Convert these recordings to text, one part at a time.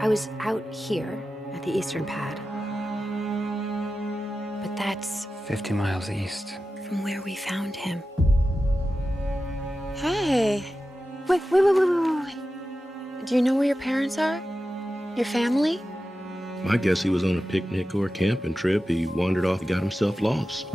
I was out here at the eastern pad. But that's 50 miles east. from where we found him. Hey, Wait, wait, wait, wait, wait, wait. do you know where your parents are? Your family? My guess he was on a picnic or a camping trip. He wandered off and got himself lost.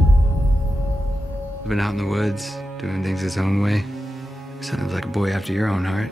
Been out in the woods, doing things his own way. Sounds like a boy after your own heart.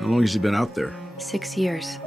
How long has he been out there? Six years.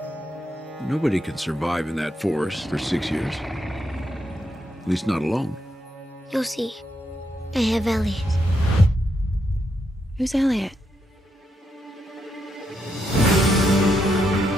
Nobody can survive in that forest for six years. At least not alone. You'll see. I have Elliott. Who's Elliott?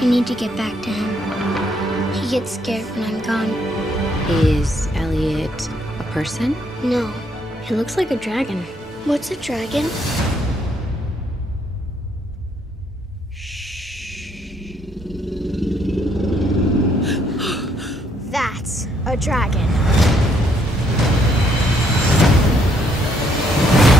I need to get back to him. He gets scared when I'm gone. Is Elliott a person? No, he looks like a dragon. What's a dragon? That's a dragon.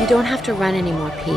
You don't have to run anymore, Pete.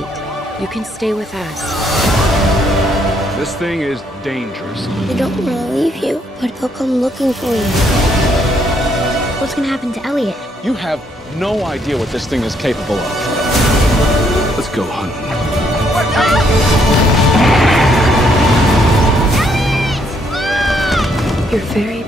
You can stay with us. This thing is dangerous. They don't want to leave you, but they'll come looking for you. What's gonna happen to Elliott? You have no idea what this thing is capable of. Let's go hunting. You're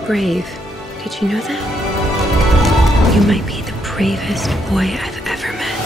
brave. Did you know that? You might be the bravest boy I've ever met.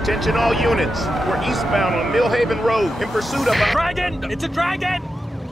Attention all units. We're eastbound on Millhaven Road in pursuit of a... Dragon! It's a dragon!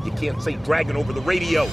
You can't say dragon over the radio.